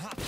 Ha!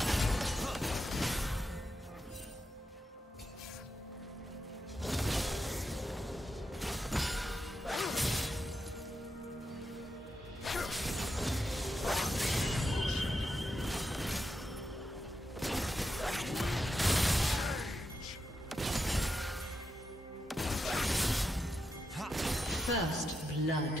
First blood.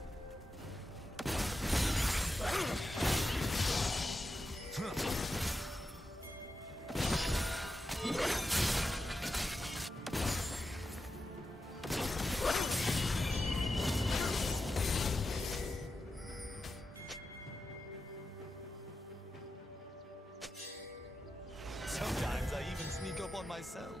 Myself.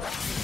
Let's go.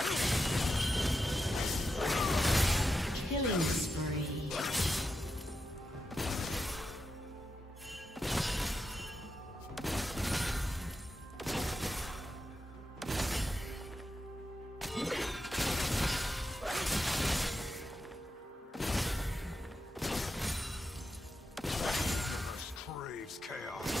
Rampage.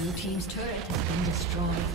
Blue Team's turret has been destroyed.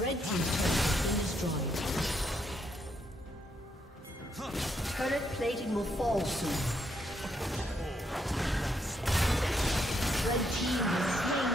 Red Team's turret has been destroyed. Turret plating will fall soon. Red Team has slain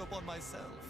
up on myself.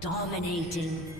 Dominating.